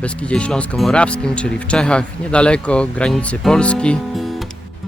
Beskidzie Śląsko-Morawskim, czyli w Czechach, niedaleko granicy Polski.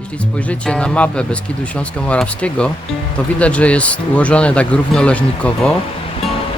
Jeśli spojrzycie na mapę Beskidu Śląsko-Morawskiego, to widać, że jest ułożony tak równoleżnikowo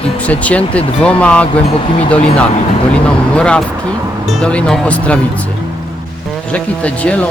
i przecięty dwoma głębokimi dolinami. Doliną Morawki i Doliną Ostrawicy. Rzeki te dzielą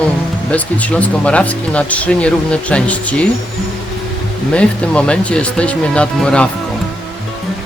Beskid Śląsko-Morawski na trzy nierówne części. My w tym momencie jesteśmy nad Morawką.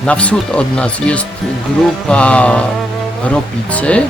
Na wschód od nas jest grupa Ropicy,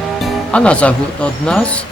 a na zachód od nas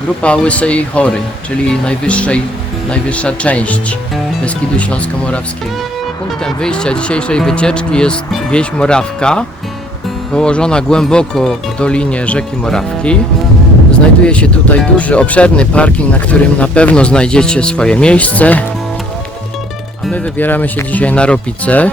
grupa Łysej Chory, czyli najwyższej, najwyższa część Beskidu Śląsko-Morawskiego. Punktem wyjścia dzisiejszej wycieczki jest wieś Morawka, położona głęboko w dolinie rzeki Morawki. Znajduje się tutaj duży, obszerny parking, na którym na pewno znajdziecie swoje miejsce. A my wybieramy się dzisiaj na Ropicę.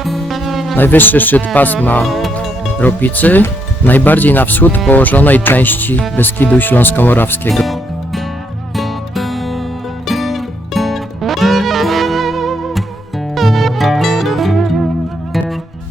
Najwyższy szczyt pasma Ropicy, najbardziej na wschód położonej części Beskidu Śląsko-Morawskiego.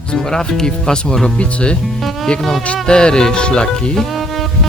Z Morawki w pasmo Ropicy biegną cztery szlaki.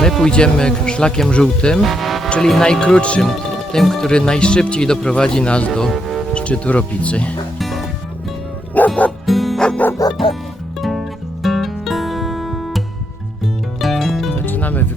My pójdziemy szlakiem żółtym, czyli najkrótszym, tym, który najszybciej doprowadzi nas do szczytu Ropicy.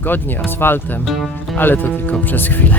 Wygodnie asfaltem, ale to tylko przez chwilę.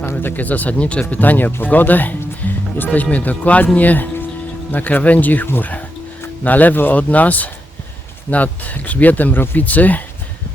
Mamy takie zasadnicze pytanie o pogodę. Jesteśmy dokładnie na krawędzi chmur. Na lewo od nas, nad grzbietem Ropicy,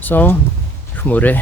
są chmury,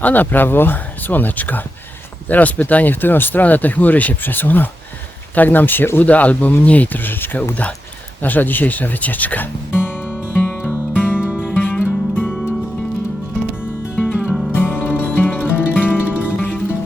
a na prawo słoneczko. Teraz pytanie, w którą stronę te chmury się przesuną. Tak nam się uda, albo mniej troszeczkę uda. Nasza dzisiejsza wycieczka.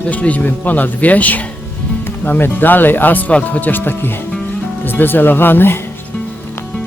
Wyszliśmy ponad wieś. Mamy dalej asfalt, chociaż taki zdezelowany,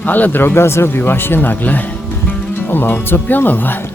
ale droga zrobiła się nagle o mało co pionowa.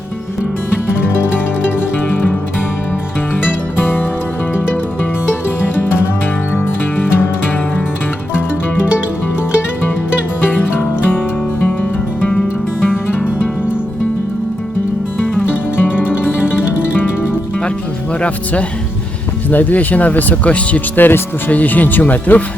Znajduje się na wysokości 460 metrów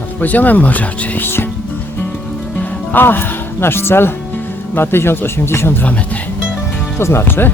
nad poziomem morza oczywiście. A nasz cel ma 1082 metry. To znaczy,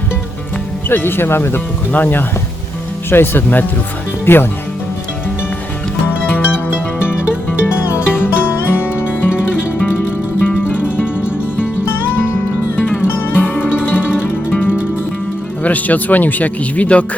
że dzisiaj mamy do pokonania 600 metrów w pionie. Wreszcie odsłonił się jakiś widok.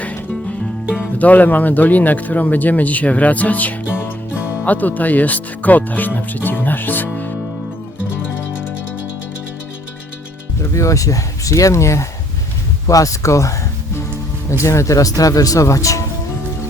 Dole mamy dolinę, którą będziemy dzisiaj wracać, a tutaj jest kotarz naprzeciw nas. Zrobiło się przyjemnie, płasko. Będziemy teraz trawersować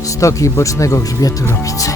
stoki bocznego grzbietu Ropicy.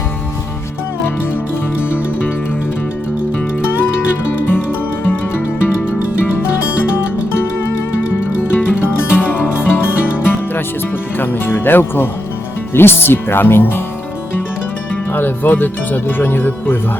W trasie spotykamy źródełko, listci pramień. Ale wody tu za dużo nie wypływa.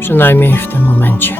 Przynajmniej w tym momencie.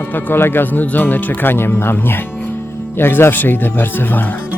A to kolega znudzony czekaniem na mnie. Jak zawsze idę bardzo wolno.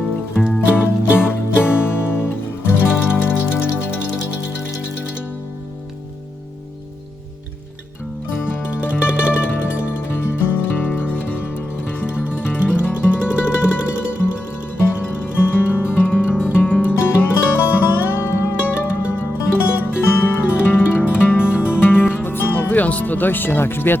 Grzbiet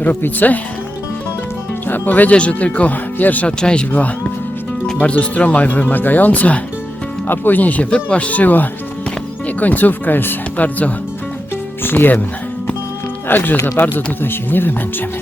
Ropicy, trzeba powiedzieć, że tylko pierwsza część była bardzo stroma i wymagająca, a później się wypłaszczyło i końcówka jest bardzo przyjemne. Także za bardzo tutaj się nie wymęczymy.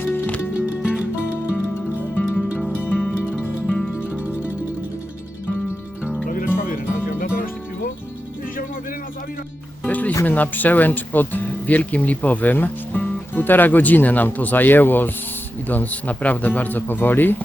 Weszliśmy na przełęcz pod Wielkim Lipowym. Półtora godziny nam to zajęło, idąc naprawdę bardzo powoli.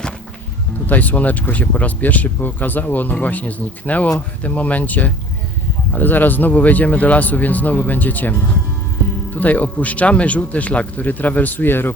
Tutaj słoneczko się po raz pierwszy pokazało, no właśnie zniknęło w tym momencie, ale zaraz znowu wejdziemy do lasu, więc znowu będzie ciemno. Tutaj opuszczamy żółty szlak, który trawersuje ro-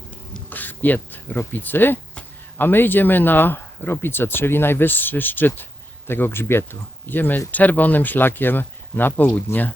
grzbiet Ropicy, a my idziemy na Ropicę, czyli najwyższy szczyt tego grzbietu. Idziemy czerwonym szlakiem na południe.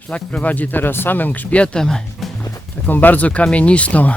Szlak prowadzi teraz samym grzbietem, taką bardzo kamienistą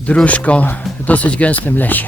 dróżką w dosyć gęstym lesie.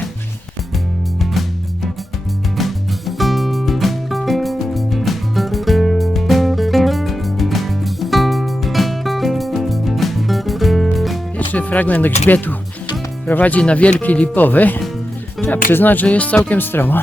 Pierwszy fragment grzbietu prowadzi na Wielki Lipowy. Trzeba przyznać, że jest całkiem stromo,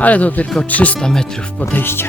ale to tylko 300 metrów podejścia.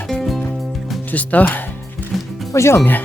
300 w poziomie,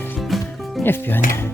nie w pionie.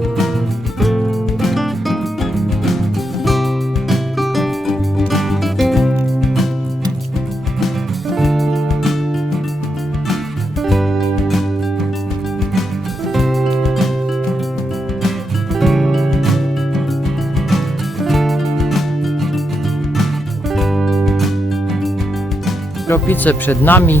Ropice przed nami,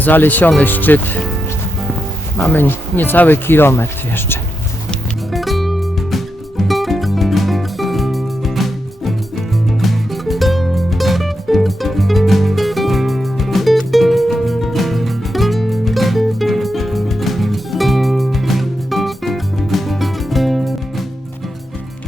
zalesiony szczyt. Mamy niecały kilometr jeszcze.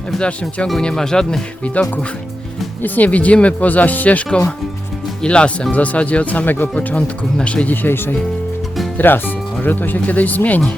W dalszym ciągu nie ma żadnych widoków. Nic nie widzimy poza ścieżką i lasem, w zasadzie od samego początku naszej dzisiejszej trasy. Może to się kiedyś zmieni.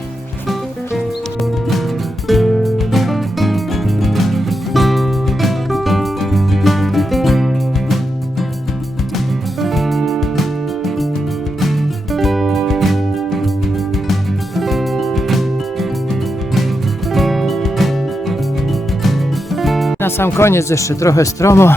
Na sam koniec jeszcze trochę stromo,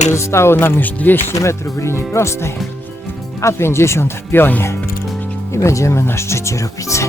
ale zostało nam już 200 metrów linii prostej, a 50 w pionie. I będziemy na szczycie Ropicy.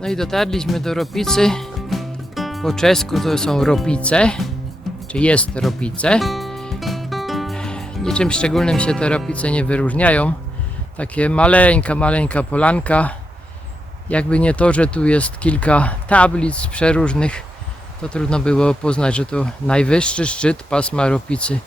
No i dotarliśmy do Ropicy. Po czesku to są Ropice, czy jest Ropice. Niczym szczególnym się te Ropice nie wyróżniają. Takie maleńka, maleńka polanka. Jakby nie to, że tu jest kilka tablic przeróżnych, to trudno było poznać, że to najwyższy szczyt pasma Ropicy,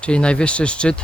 czyli najwyższy szczyt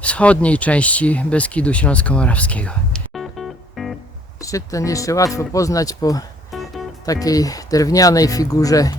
wschodniej części Beskidu Śląsko-Morawskiego. Szczyt ten jeszcze łatwo poznać po takiej drewnianej figurze.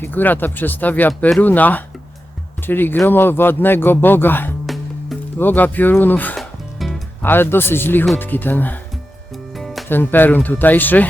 Figura ta przedstawia Peruna, czyli gromowładnego boga, boga piorunów, ale dosyć lichutki ten, ten Perun tutejszy,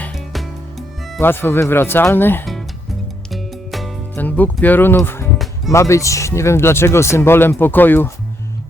łatwo wywracalny. Ten bóg piorunów ma być, nie wiem dlaczego, symbolem pokoju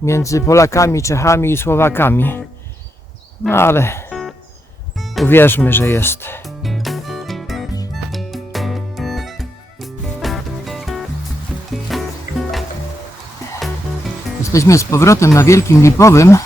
między Polakami, Czechami i Słowakami. No ale uwierzmy, że jest. Jesteśmy z powrotem na Wielkim Lipowym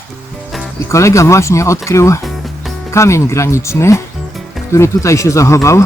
i kolega właśnie odkrył kamień graniczny, który tutaj się zachował.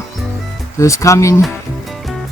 To jest kamień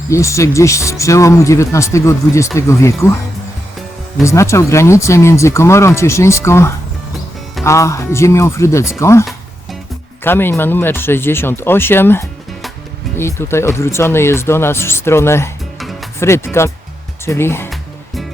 jeszcze gdzieś z przełomu XIX-XX wieku. Wyznaczał granicę między Komorą Cieszyńską a ziemią frydecką. Kamień ma numer 68 i tutaj odwrócony jest do nas w stronę Frydka, czyli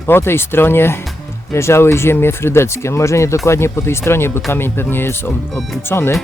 po tej stronie leżały ziemie frydeckie. Może nie dokładnie po tej stronie, bo kamień pewnie jest ob- obrócony.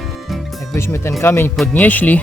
Jakbyśmy ten kamień podnieśli,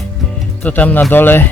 to tam na dole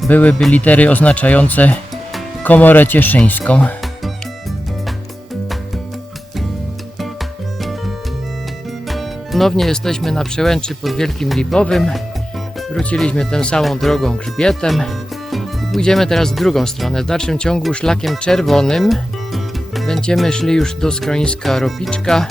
byłyby litery oznaczające komorę cieszyńską. Ponownie jesteśmy na przełęczy pod Wielkim Lipowym. Wróciliśmy tą samą drogą grzbietem. Pójdziemy teraz w drugą stronę. W dalszym ciągu szlakiem czerwonym będziemy szli już do schroniska Ropiczka.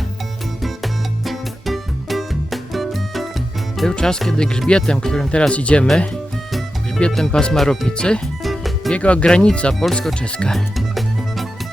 Był czas, kiedy grzbietem, którym teraz idziemy, grzbietem pasma Ropicy, biegła granica polsko-czeska.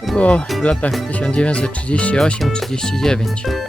To było w latach 1938-39.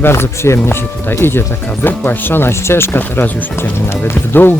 Bardzo przyjemnie się tutaj idzie, taka wypłaszczona ścieżka, teraz już idziemy nawet w dół.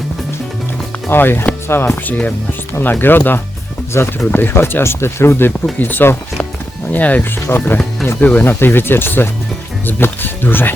Oj, sama przyjemność, to nagroda za trudy, chociaż te trudy póki co, no nie, już w ogóle nie były na tej wycieczce zbyt duże.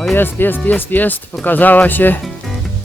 O jest, jest, jest, jest, pokazała się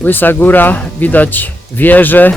Łysa Góra, widać wieże.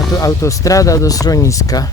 A tu autostrada do schroniska.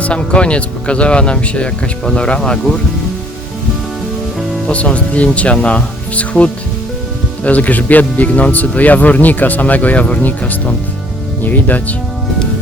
Na sam koniec pokazała nam się jakaś panorama gór. To są zdjęcia na wschód. To jest grzbiet biegnący do Jawornika, samego Jawornika, stąd nie widać.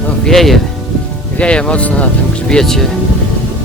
No wieje, wieje mocno na tym grzbiecie.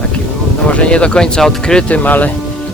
Takim, no może nie do końca odkrytym, ale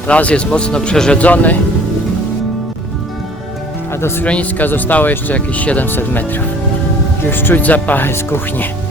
las jest mocno przerzedzony. A do schroniska zostało jeszcze jakieś 700 metrów. Już czuć zapachy z kuchni.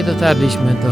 I dotarliśmy do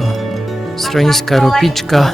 schroniska Ropiczka.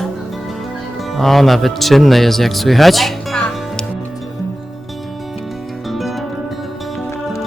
O, nawet czynne jest jak słychać.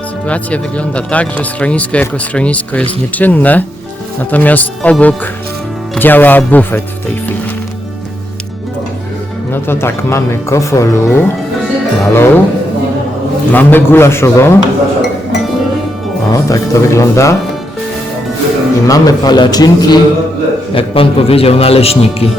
Sytuacja wygląda tak, że schronisko jako schronisko jest nieczynne, natomiast obok działa bufet w tej chwili. No to tak, mamy kofolu, malą, mamy gulaszową. O, tak to wygląda. I mamy palaczynki, jak pan powiedział, naleśniki.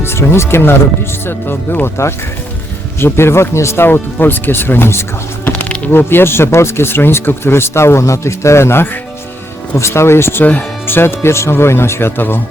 Ze schroniskiem na Ropiczce to było tak, że pierwotnie stało tu polskie schronisko. To było pierwsze polskie schronisko, które stało na tych terenach. Powstało jeszcze przed I wojną światową.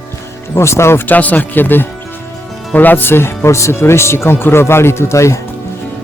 To powstało w czasach, kiedy Polacy, polscy turyści konkurowali tutaj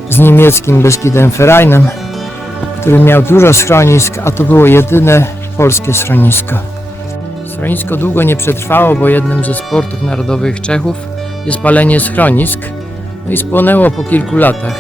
z niemieckim Beskidem Ferajnem, który miał dużo schronisk, a to było jedyne polskie schronisko. Schronisko długo nie przetrwało, bo jednym ze sportów narodowych Czechów jest palenie schronisk. No i spłonęło po kilku latach.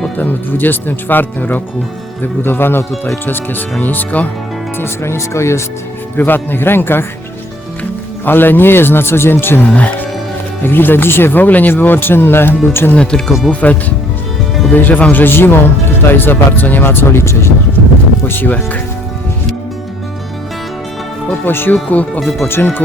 Potem w 24 roku wybudowano tutaj czeskie schronisko. Obecnie Schronisko jest w prywatnych rękach, ale nie jest na co dzień czynne. Jak widać dzisiaj w ogóle nie było czynne, był czynny tylko bufet. Podejrzewam, że zimą tutaj za bardzo nie ma co liczyć na posiłek. Po posiłku, po wypoczynku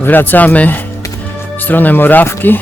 wracamy w stronę Morawki.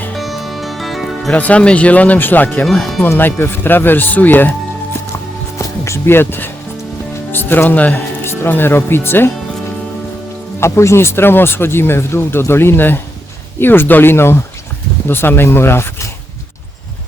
Wracamy zielonym szlakiem. On najpierw trawersuje grzbiet w stronę, w stronę Ropicy, a później stromo schodzimy w dół do doliny i już doliną do samej Morawki.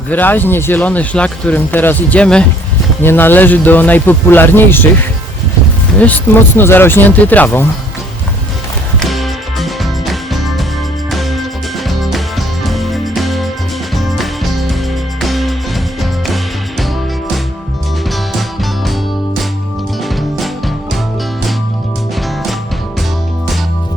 Wyraźnie zielony szlak, którym teraz idziemy, nie należy do najpopularniejszych. Jest mocno zarośnięty trawą.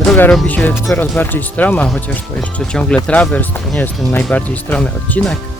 Droga robi się coraz bardziej stroma, chociaż to jeszcze ciągle trawers, to nie jest ten najbardziej stromy odcinek.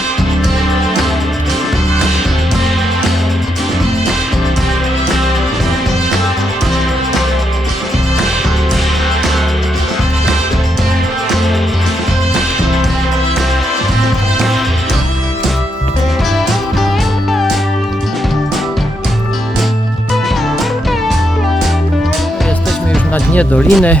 Południe doliny.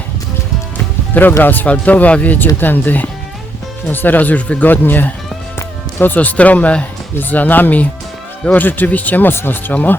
Droga asfaltowa wiedzie tędy, więc teraz już wygodnie. To co strome jest za nami. Było rzeczywiście mocno stromo.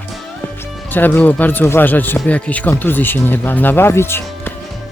Trzeba było bardzo uważać, żeby jakiejś kontuzji się nie ba- nabawić.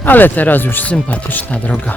Ale teraz już sympatyczna droga.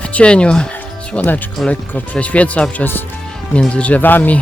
W cieniu słoneczko lekko prześwieca przez między drzewami.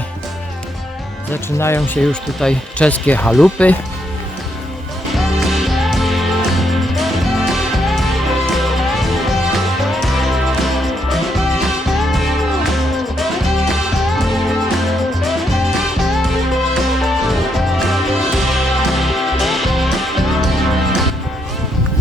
Zaczynają się już tutaj czeskie halupy.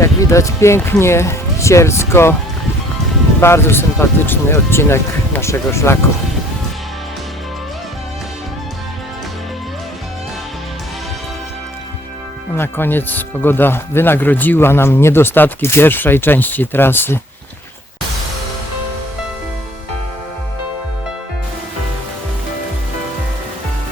Jak widać pięknie, siersko, bardzo sympatyczny odcinek naszego szlaku. Na koniec pogoda wynagrodziła nam niedostatki pierwszej części trasy.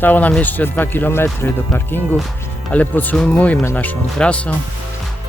Zostało nam jeszcze 2 km do parkingu, ale podsumujmy naszą trasę.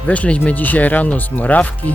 Wyszliśmy dzisiaj rano z Morawki,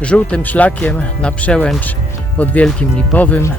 żółtym szlakiem na przełęcz pod Wielkim Lipowym.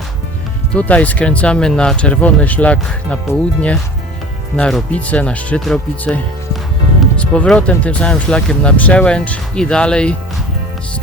Tutaj skręcamy na czerwony szlak na południe, na Ropice, na szczyt Ropicy. Z powrotem tym samym szlakiem na przełęcz i dalej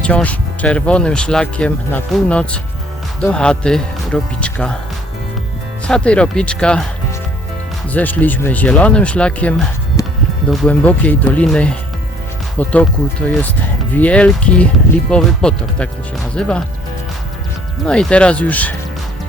wciąż czerwonym szlakiem na północ do chaty Ropiczka. Z chaty Ropiczka Zeszliśmy zielonym szlakiem do głębokiej doliny potoku. To jest wielki lipowy potok, tak to się nazywa. No i teraz już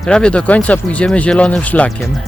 prawie do końca pójdziemy zielonym szlakiem.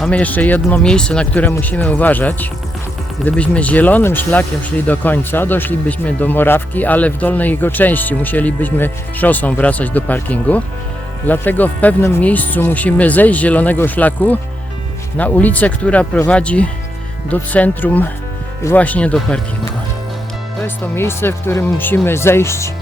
Mamy jeszcze jedno miejsce, na które musimy uważać. Gdybyśmy zielonym szlakiem szli do końca, doszlibyśmy do Morawki, ale w dolnej jego części musielibyśmy szosą wracać do parkingu. Dlatego w pewnym miejscu musimy zejść z zielonego szlaku na ulicę, która prowadzi do centrum i właśnie do parkingu. To jest to miejsce, w którym musimy zejść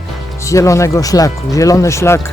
z zielonego szlaku. Zielony szlak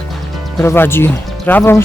prowadzi prawą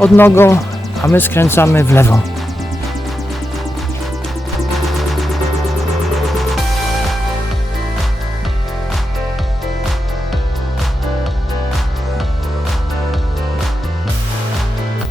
odnogą, a my skręcamy w lewą.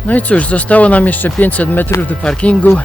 No i cóż, zostało nam jeszcze 500 metrów do parkingu.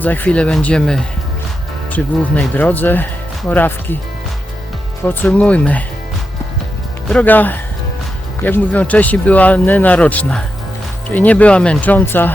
Za chwilę będziemy przy głównej drodze Morawki. Podsumujmy. Droga, jak mówią Czesi, była nenaroczna, czyli nie była męcząca.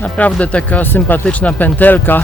Naprawdę taka sympatyczna pętelka,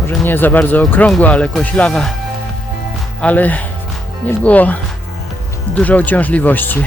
może nie za bardzo okrągła, ale koślawa, ale nie było dużo uciążliwości.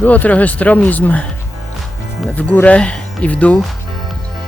Było trochę stromizm, w górę i w dół,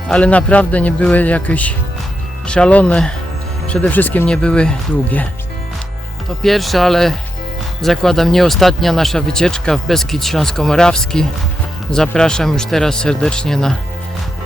ale naprawdę nie były jakieś szalone, przede wszystkim nie były długie. To pierwsza, ale zakładam nie ostatnia nasza wycieczka w Beskid Śląsko-Morawski. Zapraszam już teraz serdecznie na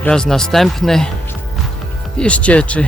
raz następny. Piszcie, czy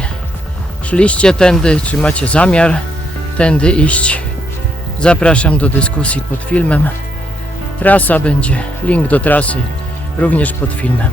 szliście tędy, czy macie zamiar tędy iść. Zapraszam do dyskusji pod filmem. Trasa będzie, link do trasy również pod filmem.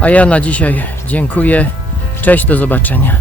A ja na dzisiaj dziękuję. Cześć, do zobaczenia.